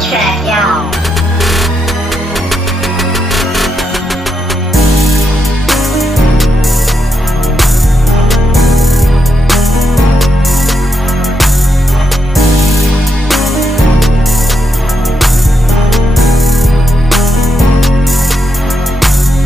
track, y'all.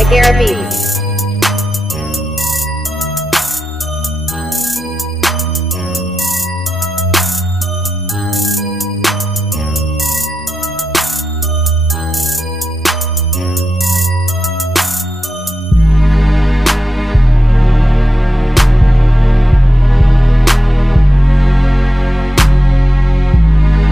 Agara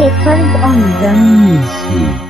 Turned on the music. Hmm.